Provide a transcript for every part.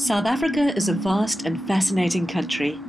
South Africa is a vast and fascinating country.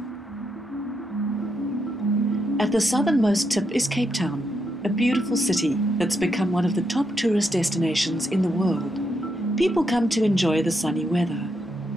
At the southernmost tip is Cape Town, a beautiful city that's become one of the top tourist destinations in the world. People come to enjoy the sunny weather,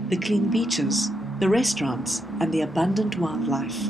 the clean beaches, the restaurants, and the abundant wildlife.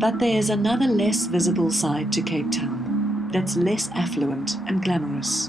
But there's another less visible side to Cape Town that's less affluent and glamorous.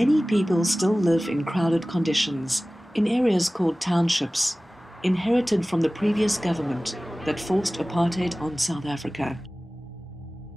Many people still live in crowded conditions in areas called townships, inherited from the previous government that forced apartheid on South Africa.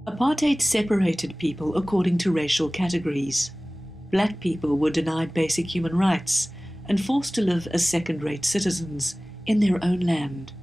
Apartheid separated people according to racial categories. Black people were denied basic human rights and forced to live as second rate citizens in their own land.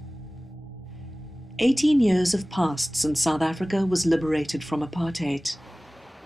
18 years have passed since South Africa was liberated from apartheid.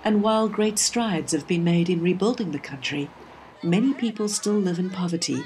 And while great strides have been made in rebuilding the country, many people still live in poverty,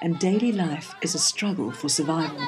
and daily life is a struggle for survival.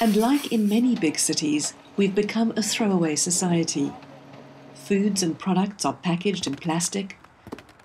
And like in many big cities, we've become a throwaway society. Foods and products are packaged in plastic,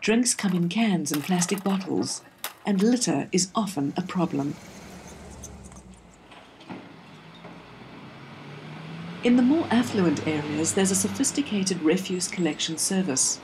Drinks come in cans and plastic bottles, and litter is often a problem. In the more affluent areas, there's a sophisticated refuse collection service.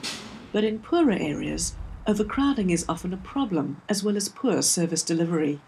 But in poorer areas, overcrowding is often a problem, as well as poor service delivery.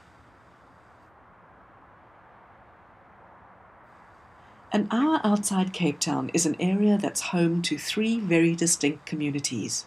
An hour outside Cape Town is an area that's home to three very distinct communities.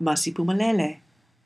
Masiphumelele,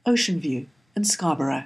Ocean View, and Scarborough.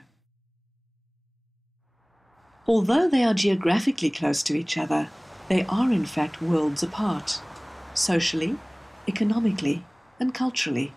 Although they are geographically close to each other, they are in fact worlds apart, socially, economically, and culturally.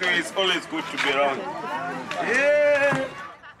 It's always good to be around. Yeah.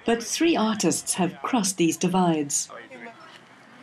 But three artists have crossed these divides.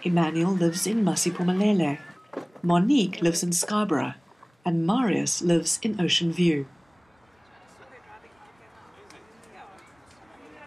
Emmanuel lives in Masiphumelele. Monique lives in Scarborough and Marius lives in Ocean View.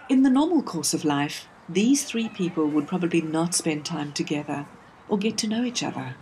In the normal course of life, these three people would probably not spend time together or get to know each other.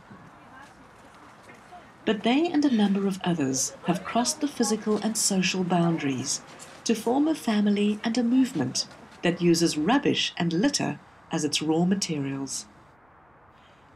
But they and a number of others have crossed the physical and social boundaries to form a family and a movement that uses rubbish and litter as its raw materials.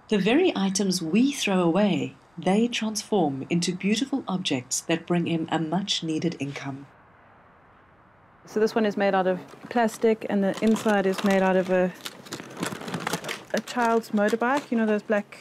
The very items we throw away they transform into beautiful objects that bring in a much needed income. So this one is made out of plastic and the inside is made out of a a child's motorbike, you know those black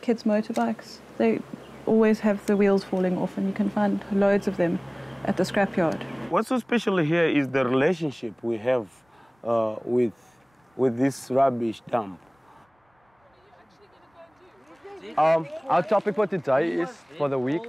kids motorbikes. They always have the wheels falling off and you can find loads of them at the scrapyard. What's so special here is the relationship we have uh, with with this rubbish dump. Um, our topic for today is for the week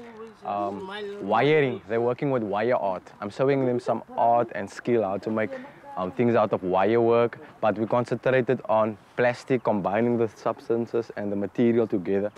um, wiring. They're working with wire art. I'm showing them some art and skill how to make um, things out of wire work, but we concentrated on plastic, combining the substances and the material together.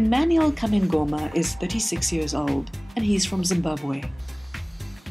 Emmanuel Kamungoma is 36 years old and he's from Zimbabwe.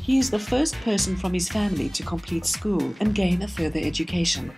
He is the first person from his family to complete school and gain a further education.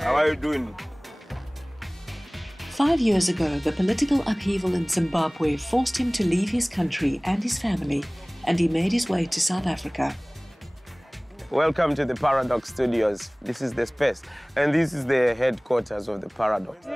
How are you doing? Five years ago, the political upheaval in Zimbabwe forced him to leave his country and his family, and he made his way to South Africa. Welcome to the Paradox Studios. This is the space, and this is the headquarters of the Paradox.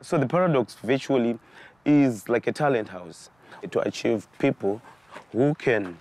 So the paradox virtually is like a talent house to achieve people who can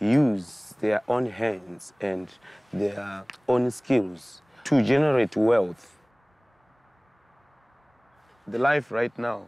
use their own hands and their own skills to generate wealth. The life right now,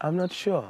I'm not sure.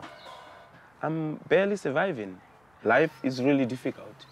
I'm barely surviving. Life is really difficult.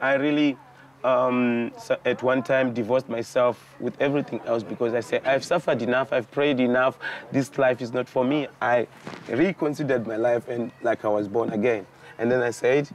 I really um, so at one time divorced myself with everything else because I said, I've suffered enough, I've prayed enough, this life is not for me. I reconsidered my life and like I was born again. And then I said,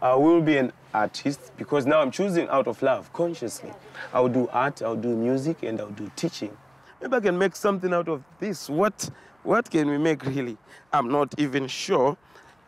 I will be an artist because now I'm choosing out of love consciously. I'll do art, I'll do music, and I'll do teaching. Maybe I can make something out of this. What, what can we make really? I'm not even sure.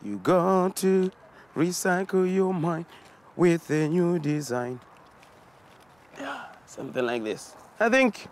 You got to recycle your mind with a new design. Yeah, something like this. I think,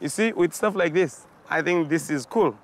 you see, with stuff like this, I think this is cool.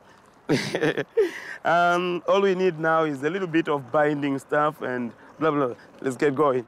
um, all we need now is a little bit of binding stuff and blah, blah. Let's get going.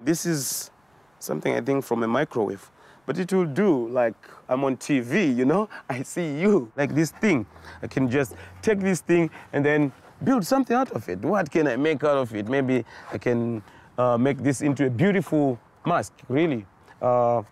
This is something I think from a microwave, but it will do like I'm on TV, you know? I see you, like this thing. I can just take this thing and then build something out of it. What can I make out of it? Maybe I can uh, make this into a beautiful mask, really. Uh,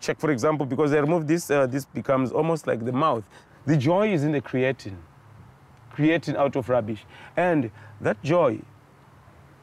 check, for example, because I remove this, uh, this becomes almost like the mouth. The joy is in the creating, creating out of rubbish. And that joy,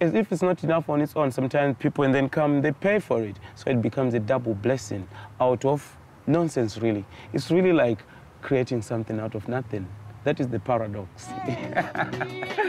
as if it's not enough on its own, sometimes people and then come, they pay for it. So it becomes a double blessing out of nonsense, really. It's really like creating something out of nothing. That is the paradox.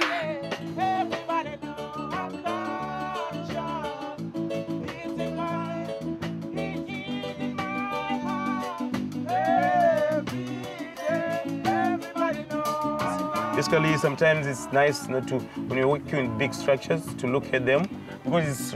Basically, sometimes it's nice not to, when you're working in big structures, to look at them because it's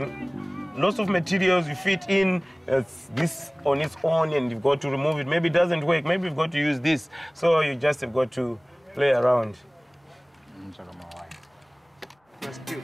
lots of materials you fit in it's this on its own and you've got to remove it. Maybe it doesn't work. Maybe you've got to use this. So you just have got to play around. That's cute.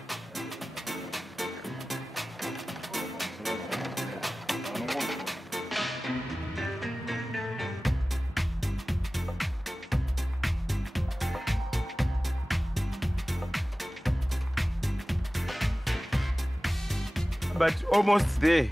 But almost there.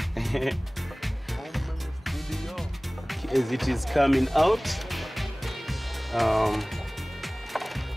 As it is coming out. Um,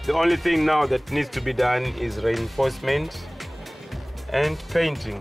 the only thing now that needs to be done is reinforcement and painting.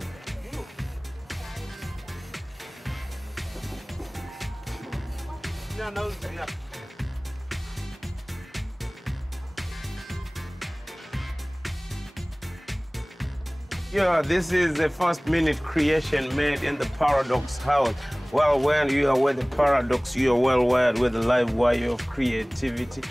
Yeah, this is the first minute creation made in the Paradox House. Well, when you are with the Paradox, you are well wired with the live wire of creativity.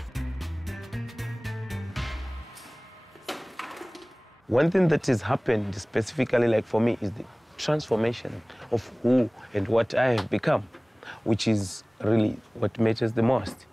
One thing that has happened specifically, like for me, is the transformation of who and what I have become, which is really what matters the most,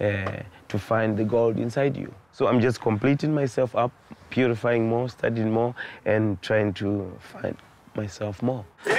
uh, to find the gold inside you. So I'm just completing myself up, purifying more, studying more, and trying to find myself more. How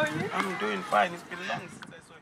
are you? I'm doing fine. It's been long since I saw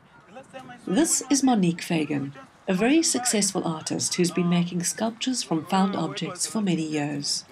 you. This is Monique Fagan, a very successful artist who's been making sculptures from found objects for many years.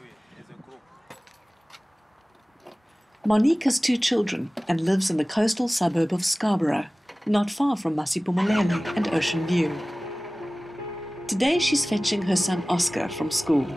Monique has two children and lives in the coastal suburb of Scarborough, not far from Masiphumelele and Ocean View. Today she's fetching her son Oscar from school.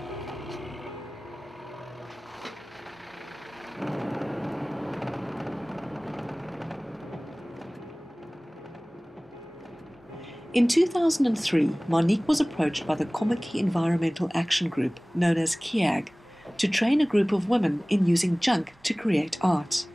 In 2003, Monique was approached by the Kommetjie Environmental Action Group, known as KEAG, to train a group of women in using junk to create art.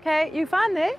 Okay, you fine there?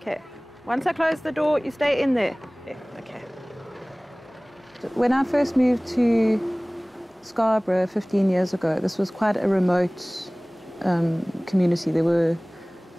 Okay. Once I close the door, you stay in there. Yeah, okay. When I first moved to Scarborough 15 years ago, this was quite a remote um, community. There were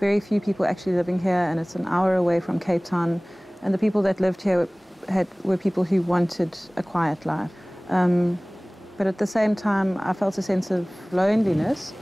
very few people actually living here, and it's an hour away from Cape Town. And the people that lived here had, were people who wanted a quiet life. Um, but at the same time, I felt a sense of loneliness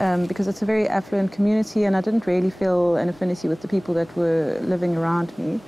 um, because it's a very affluent community, and I didn't really feel an affinity with the people that were living around me.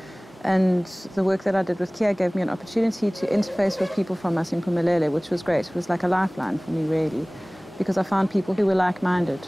And the work that I did with KEAG gave me an opportunity to interface with people from Masiphumelele, which was great. It was like a lifeline for me, really, because I found people who were like-minded.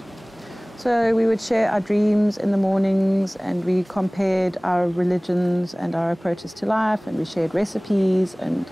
So we would share our dreams in the mornings, and we compared our religions and our approaches to life, and we shared recipes and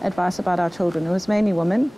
advice about our children. It was mainly women.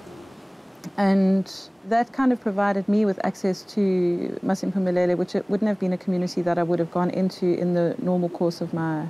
And that kind of provided me with access to Masiphumelele, which it wouldn't have been a community that I would have gone into in the normal course of my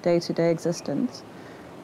day-to-day existence.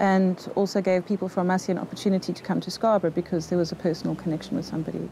and also gave people from Masi an opportunity to come to Scarborough because there was a personal connection with somebody.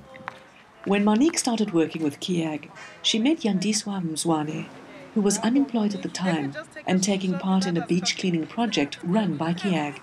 When Monique started working with KEAG, she met Yandiswa Mzwane, who was unemployed at the time and taking part in a beach cleaning project run by KEAG.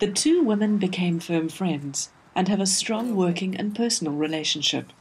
The two women became firm friends and have a strong working and personal relationship.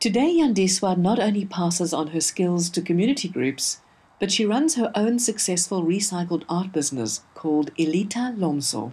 Today, Yandiswa not only passes on her skills to community groups, but she runs her own successful recycled art business called Elita Lomso.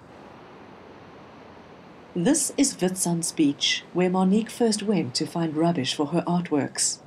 This is Witsands Beach, where Monique first went to find rubbish for her artworks.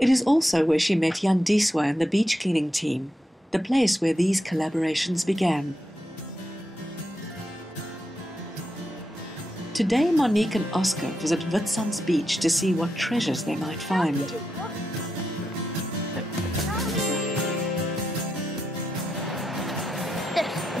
It is also where she met Jan Yandiswa and the beach cleaning team, the place where these collaborations began. Today, Monique and Oscar visit Witsands Beach to see what treasures they might find. This,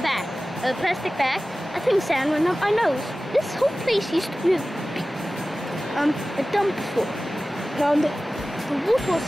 bag, a plastic bag. Sand went up my nose. This whole place used to be um, a dump before. And the, the water was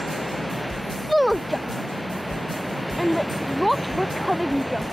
full of junk. And the rocks were covered in junk.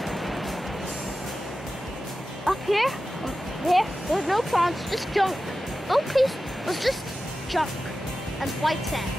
Up here, there, there was no plants, just junk. The whole place was just junk and white sand.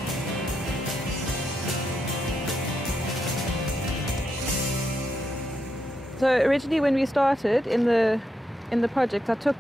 So originally, when we started in the in the project, I took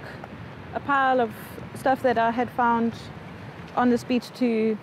a pile of stuff that I had found on this beach to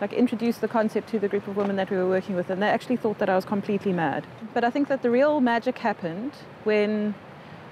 like introduce the concept to the group of women that we were working with, and they actually thought that I was completely mad. But I think that the real magic happened when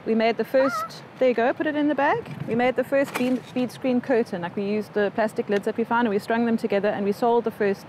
we made the first. There you go. Put it in the bag. We made the first bead, bead screen curtain. Like we used the plastic lids that we found, and we strung them together, and we sold the first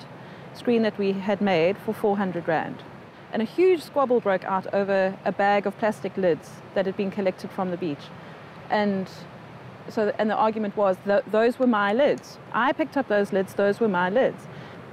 screen that we had made for 400 rand and a huge squabble broke out over a bag of plastic lids that had been collected from the beach. And so, and the argument was that those were my lids. I picked up those lids, those were my lids.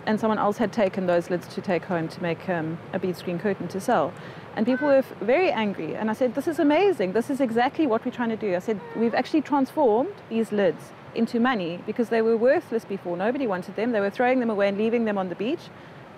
And someone else had taken those lids to take home to make um, a bead screen curtain to sell. And people were very angry. And I said, This is amazing. This is exactly what we're trying to do. I said, We've actually transformed these lids into money because they were worthless before. Nobody wanted them. They were throwing them away and leaving them on the beach.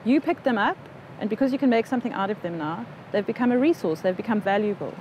You picked them up, and because you can make something out of them now, they've become a resource, they've become valuable.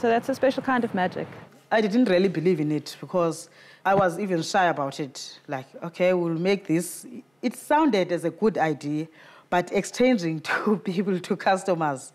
So that's a special kind of magic. I didn't really believe in it because I was even shy about it. Like, okay, we'll make this. It sounded as a good idea, but exchanging to people, to customers,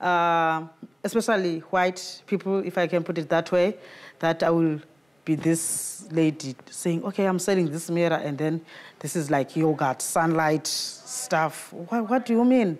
uh, especially white people, if I can put it that way, that I will be this lady saying, okay, I'm selling this mirror, and then this is like yogurt, sunlight stuff. What, what do you mean?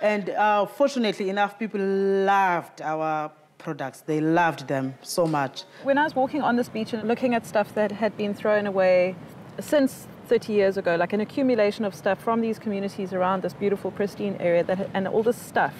And uh, fortunately enough, people loved our products. They loved them so much. When I was walking on this beach and looking at stuff that had been thrown away since 30 years ago, like an accumulation of stuff from these communities around this beautiful, pristine area, that, and all this stuff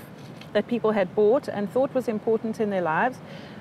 that people had bought and thought was important in their lives,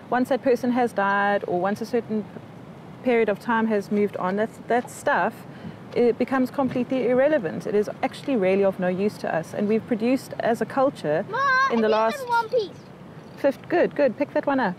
once that person has died or once a certain period of time has moved on, that, that stuff it becomes completely irrelevant. It is actually really of no use to us. And we've produced as a culture Mom, in the last one piece. 50, good, good, pick that one up.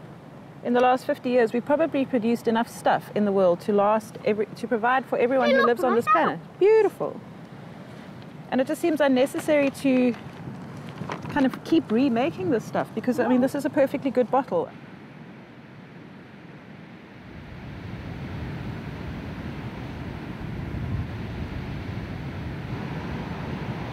In the last 50 years, we've probably produced enough stuff in the world to last every, to provide for everyone who lives on this planet. Beautiful. And it just seems unnecessary to kind of keep remaking this stuff because I mean this is a perfectly good bottle.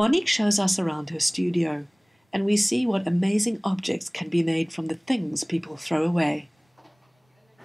Monique shows us around her studio, and we see what amazing objects can be made from the things people throw away.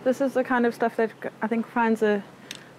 This is the kind of stuff that I think finds a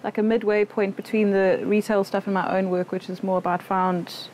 like a midway point between the retail stuff and my own work, which is more about found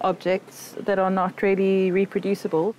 objects that are not really reproducible.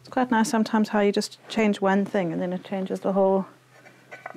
It's quite nice sometimes how you just change one thing and then it changes the whole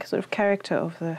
sort of character of the.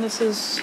This is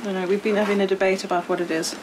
I don't know, we've been having a debate about what it is.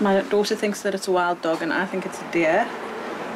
My daughter thinks that it's a wild dog, and I think it's a deer.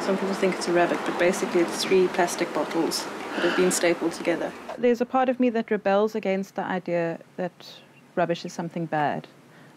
Some people think it's a rabbit, but basically it's three plastic bottles that have been stapled together. There's a part of me that rebels against the idea that rubbish is something bad.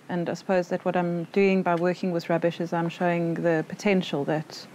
And I suppose that what I'm doing by working with rubbish is I'm showing the potential that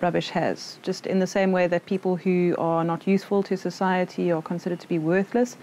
rubbish has. Just in the same way that people who are not useful to society are considered to be worthless,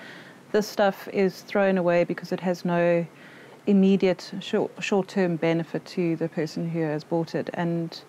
this stuff is thrown away because it has no immediate short term benefit to the person who has bought it. And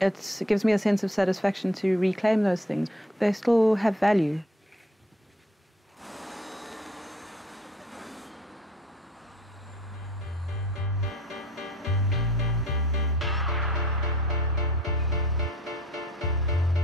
it gives me a sense of satisfaction to reclaim those things. They still have value.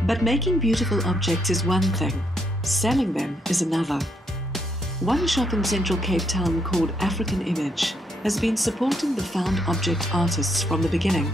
But making beautiful objects is one thing, selling them is another. One shop in central Cape Town called African Image has been supporting the found object artists from the beginning.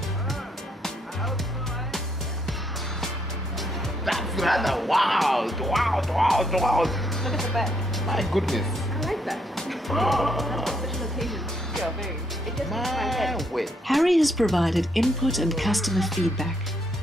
That's rather wow, wow, wow, wow. Look at the back. My goodness. I like that. That's a special occasion. Yeah, very. It just my head. Wait. Harry has provided input and customer feedback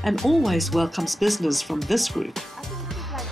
and always welcomes business from this group.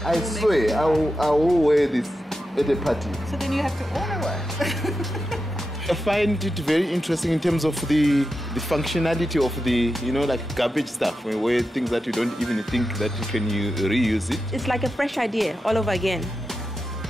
I swear, I will, I will wear this at a party. So then you have to order one. I find it very interesting in terms of the, the functionality of the, you know, like garbage stuff, where things that you don't even think that you can you reuse it. It's like a fresh idea all over again.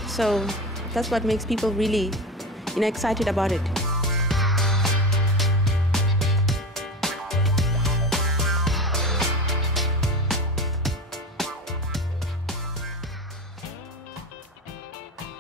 So that's what makes people really, you know, excited about it.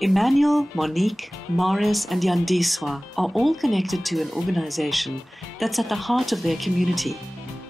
Emmanuel, Monique, Marius, and Yandiswa are all connected to an organization that's at the heart of their community,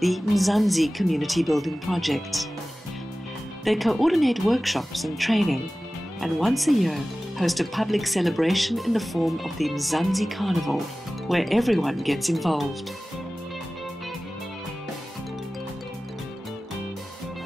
the eMzantsi Community Building Project. They coordinate workshops and training, and once a year host a public celebration in the form of the eMzantsi Carnival, where everyone gets involved.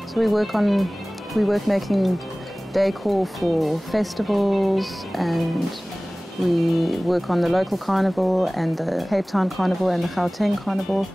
So we work on, we work making decor for festivals and we work on the local carnival and the Cape Town Carnival and the Gauteng Carnival.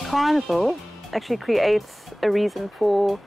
Carnival actually creates a reason for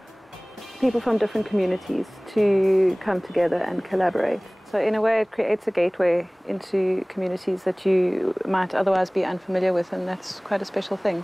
people from different communities to come together and collaborate. So in a way it creates a gateway into communities that you might otherwise be unfamiliar with and that's quite a special thing.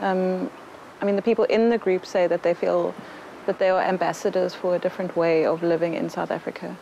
Um, I mean the people in the group say that they feel that they are ambassadors for a different way of living in South Africa.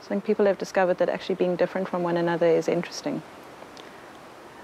So I think people have discovered that actually being different from one another is interesting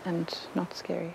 and not scary.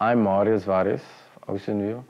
I'm Marius Waries, Ocean View.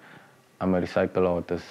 I'm a recycle artist.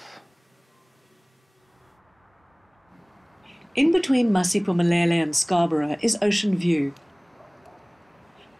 In between Masiphumelele and Scarborough is Ocean View,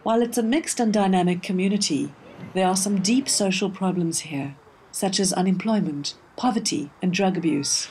while it's a mixed and dynamic community, there are some deep social problems here, such as unemployment, poverty, and drug abuse.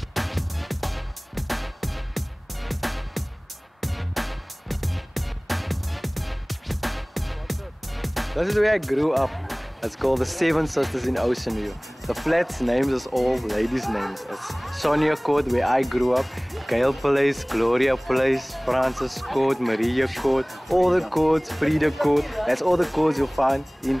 This is where I grew up. It's called the Seven Sisters in Ocean View. The flat's names is all ladies' names. It's Sonia Court, where I grew up, Gail Place, Gloria Place, Francis Court, Maria Court, all the courts, Frida Court. That's all the courts you'll find in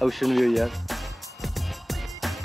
Ocean View, yeah.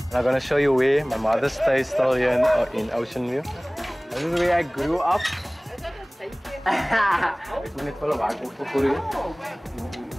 And I'm gonna show you where my mother stays still here in, uh, in Ocean View. This is where I grew up.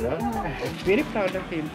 Yeah. Very proud of him.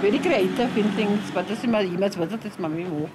very creative in things, but this is my he must visit his mommy more.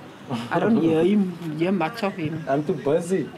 I don't hear him hear much of him. I'm too busy.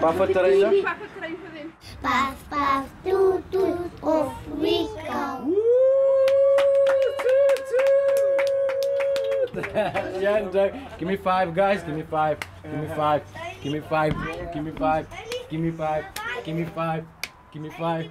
Papa Teresa. Puff, puff, toot, toot, off we go. yeah, give me five, guys. Give me five. Give me five. Give me five. Give me five. Give me five. Give me five. Give me five.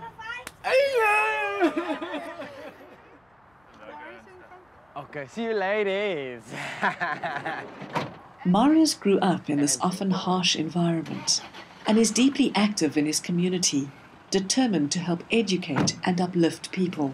Okay, see you ladies. Marius grew up in this often harsh environment and is deeply active in his community, determined to help educate and uplift people.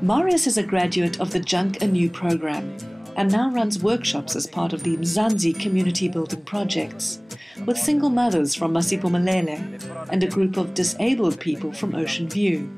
Marius is a graduate of the Junk Anew program and now runs workshops as part of the eMzantsi community building projects with single mothers from Masiphumelele and a group of disabled people from Ocean View,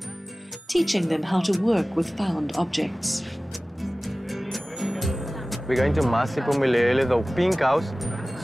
teaching them how to work with found objects. We're going to Masiphumelele, the pink house.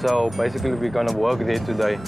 So basically we're gonna work there today.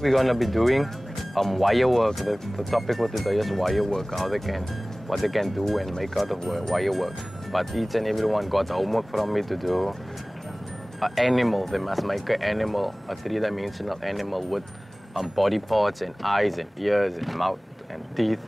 We're gonna be doing um, wire work. The, the topic for today is wire work, how they can, what they can do and make out of wire work. But each and everyone got homework from me to do an animal. They must make an animal, a three-dimensional animal with um, body parts and eyes and ears and mouth and teeth.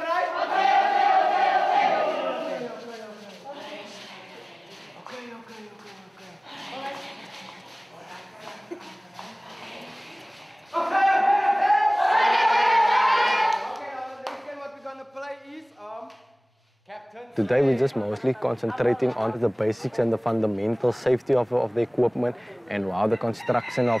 Today we're just mostly concentrating on the basics and the fundamental safety of, of the equipment and how the construction of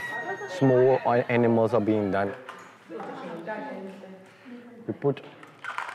small animals are being done. We put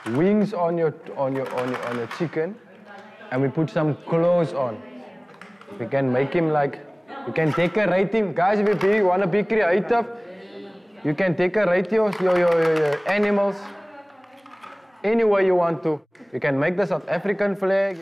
wings on your, on your, on your, on your chicken and we put some clothes on. We can make him like, you can decorate him. Guys, if you want to be creative, you can decorate your, your, your, your animals any way you want to. You can make the South African flag.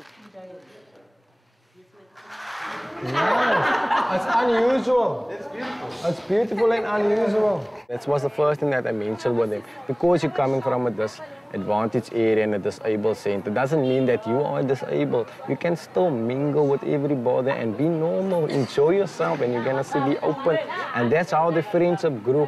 Yeah, it's unusual. It's beautiful. It's beautiful and unusual. That was the first thing that I mentioned with him. Because you're coming from a disadvantaged area and a disabled center doesn't mean that you are disabled. You can still mingle with everybody and be normal. Enjoy yourself and you're gonna see be open. And that's how the friendship grew.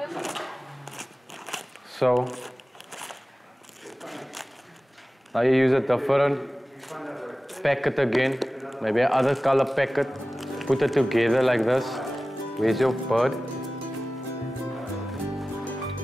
So now you use a different packet again, maybe another color packet, put it together like this. Where's your bird?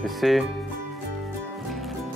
You see?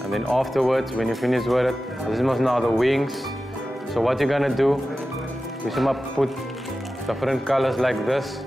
And then afterwards, when you finish with it, this is now the wings. So what you're gonna do, you should put different colors like this,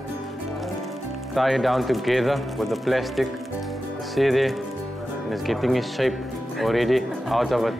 tie it down together with the plastic. See there? And it's getting its shape already out of it.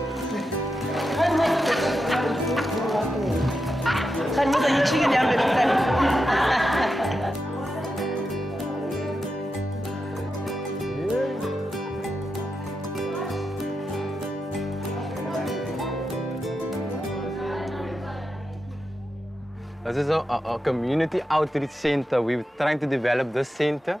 A, a, community outreach center. We're trying to develop this center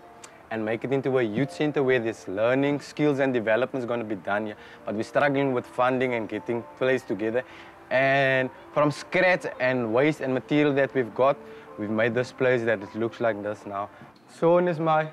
and make it into a youth center where this learning, skills and development is going to be done here. But we're struggling with funding and getting place together. And from scratch and waste and material that we've got, we've made this place that it looks like this now. Sean is my,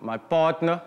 my partner.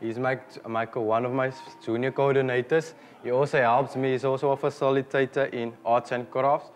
He's my, my, one of my junior coordinators. He also helps me. He's also a facilitator in arts and crafts.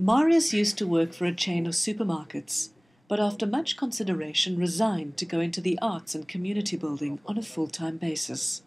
Marius used to work for a chain of supermarkets, but after much consideration resigned to go into the arts and community building on a full-time basis.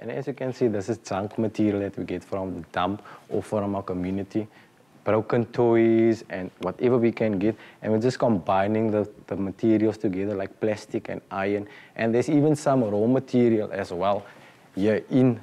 And as you can see, this is junk material that we get from the dump or from our community. Broken toys and whatever we can get. And we're just combining the, the materials together like plastic and iron. And there's even some raw material as well here in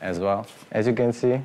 as well. As you can see,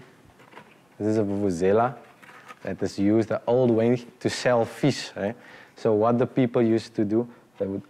this is a vuvuzela that is used the old way to sell fish. Right? So what the people used to do, they would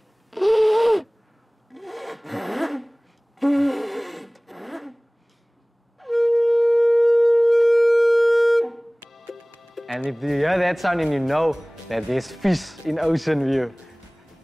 And if you hear that sound and you know that there's fish in Ocean View.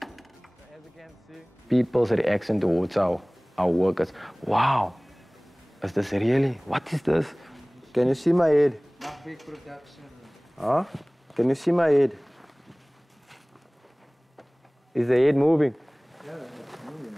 As you can see, people's reaction towards our, our workers. Wow, is this really? What is this? Can you see my head? Big production. Huh? Can you see my head? Is the head moving? Yeah, it's moving.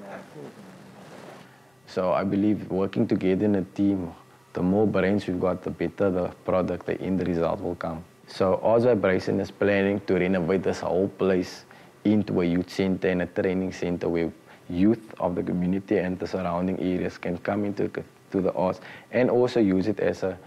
So I believe working together in a team, the more brains we've got, the better the product, the end result will come. So Oz Vibration is planning to renovate this whole place into a youth center and a training center where youth of the community and the surrounding areas can come into to the arts and also use it as a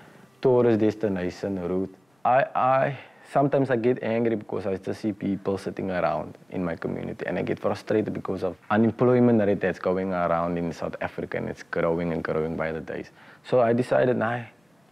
tourist destination route. I, I sometimes I get angry because I just see people sitting around in my community and I get frustrated because of unemployment rate that's going around in South Africa and it's growing and growing by the days. So I decided, nah,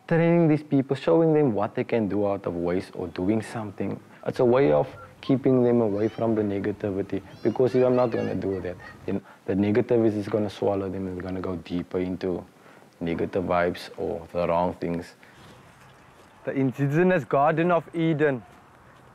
training these people, showing them what they can do out of waste or doing something. It's a way of keeping them away from the negativity because if I'm not going to do that, then the negativity is going to swallow them and going to go deeper into negative vibes or the wrong things. The Indigenous Garden of Eden,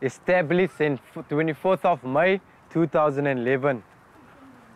established in 24th of May 2011.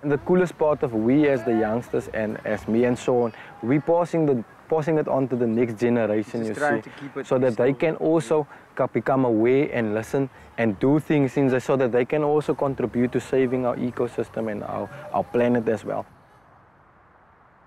And the coolest part of we as the youngsters and as me and Sean, we passing the passing it on to the next generation, you see, so that they can also become aware and listen and do things in the, so that they can also contribute to saving our ecosystem and our, our planet as well.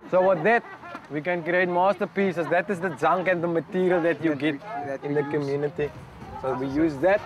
So with that, we can create masterpieces. That is the junk and the material that you get in the community. So we use that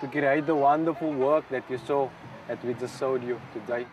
to create the wonderful work that you saw, that we just showed you today.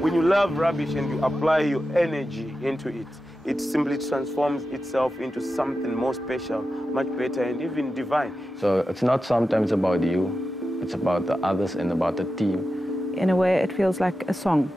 When you love rubbish and you apply your energy into it, it simply transforms itself into something more special, much better, and even divine. So it's not sometimes about you, it's about the others and about the team. In a way, it feels like a song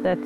that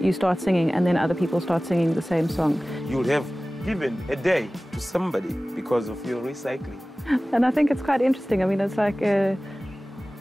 you start singing and then other people start singing the same song. You'll have given a day to somebody because of your recycling. And I think it's quite interesting. I mean, it's like a,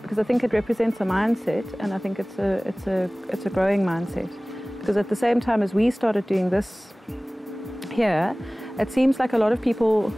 because I think it represents a mindset, and I think it's a it's a it's a growing mindset. Because at the same time as we started doing this here, it seems like a lot of people,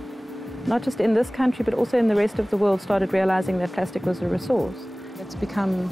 not just in this country but also in the rest of the world, started realizing that plastic was a resource. It's become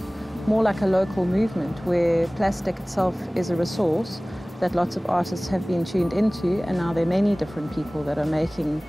more like a local movement where plastic itself is a resource that lots of artists have been tuned into, and now there are many different people that are making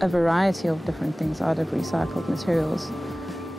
a variety of different things out of recycled materials.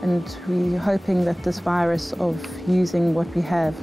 And we're hoping that this virus of using what we have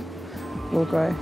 will grow.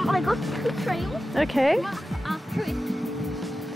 Um, I got two trails. Okay. After it.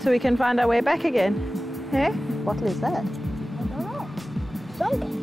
So we can find our way back again. Hey? What is that? I don't know. Something.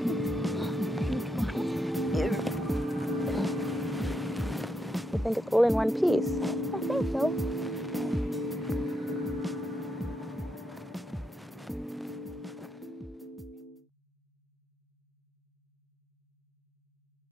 You think it's all in one piece? I think so.